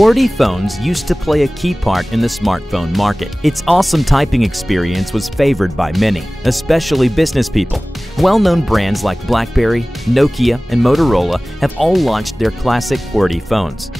QWERTY phones used to play a key part in the smartphone market. Its awesome typing experience was favored by many, especially business people. Well-known brands like BlackBerry, Nokia, and Motorola have all launched their classic QWERTY phones.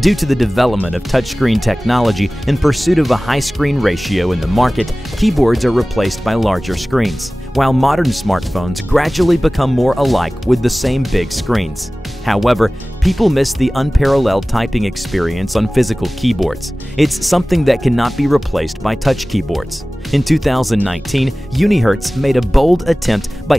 Due to the development of touchscreen technology in pursuit of a high screen ratio in the market, keyboards are replaced by larger screens, while modern smartphones gradually become more alike with the same big screens. However, people miss the unparalleled typing experience on physical keyboards. It's something that cannot be replaced by touch keyboards. In 2019, Unihertz made a bold attempt by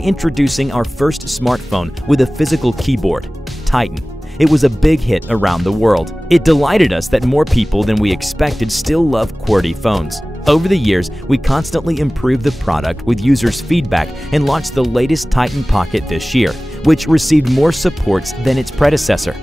introducing our first smartphone with a physical keyboard, Titan. It was a big hit around the world. It delighted us that more people than we expected still love QWERTY phones. Over the years, we constantly improved the product with users' feedback and launched the latest Titan Pocket this year, which received more supports than its predecessor.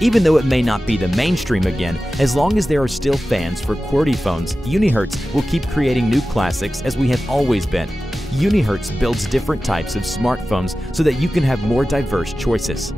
Even though it may not be the mainstream again, as long as there are still fans for QWERTY phones, Unihertz will keep creating new classics as we have always been. Unihertz builds different types of smartphones so that you can have more diverse choices.